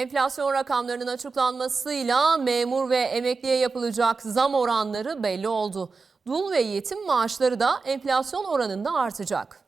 Enflasyon rakamlarının açıklanmasıyla memur ve emekliye yapılacak zam oranları belli oldu. Dul ve yetim maaşları da enflasyon oranında artacak.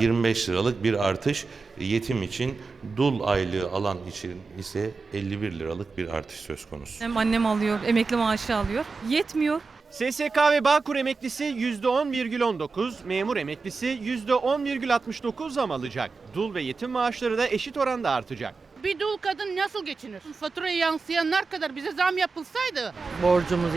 25 liralık bir artış yetim için dul aylığı alan için ise 51 liralık bir artış söz konusu. Hem annem alıyor, emekli maaşı alıyor. Yetmiyor. SSK ve Bağkur emeklisi %10,19, memur emeklisi %10,69 zam alacak. Dul ve yetim maaşları da eşit oranda artacak. Bir dul kadın nasıl geçinir? Faturaya yansıyanlar kadar bize zam yapılsaydı borcumuzu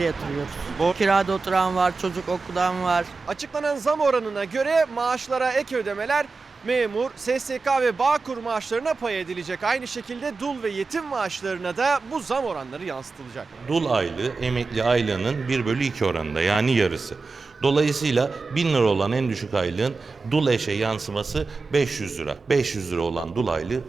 yatırıyoruz. Bor- Kirada oturan var, çocuk okudan var. Açıklanan zam oranına göre maaşlara ek ödemeler memur, SSK ve Bağkur maaşlarına pay edilecek. Aynı şekilde dul ve yetim maaşlarına da bu zam oranları yansıtılacak. Dul aylığı emekli aylığının 1 bölü 2 oranında yani yarısı. Dolayısıyla 1000 lira olan en düşük aylığın dul eşe yansıması 500 lira. 500 lira olan dul aylığı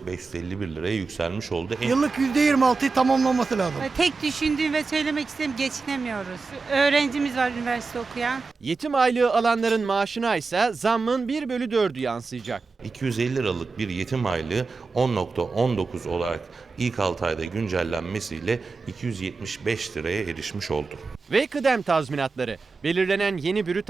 551 liraya yükselmiş oldu. En- Yıllık %26'yı tamamlaması lazım. Tek düşündüğüm ve söylemek istediğim geçinemiyoruz. Öğrencimiz var üniversite okuyan. Yetim aylığı alanların maaşına ise zammın 1 bölü 4'ü yansıyacak. 250 liralık bir yetim aylığı 10.19 olarak ilk 6 ayda güncellenmesiyle 275 liraya erişmiş oldu. Ve kıdem tazminatları. Belirlenen yeni brüt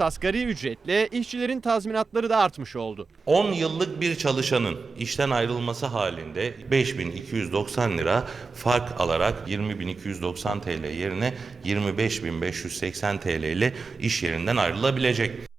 asgari ücretle işçilerin tazminatları da artmış oldu. 10 yıllık bir çalışanın işten ayrılması halinde 5290 lira fark alarak 20290 TL yerine 25580 TL ile iş yerinden ayrılabilecek.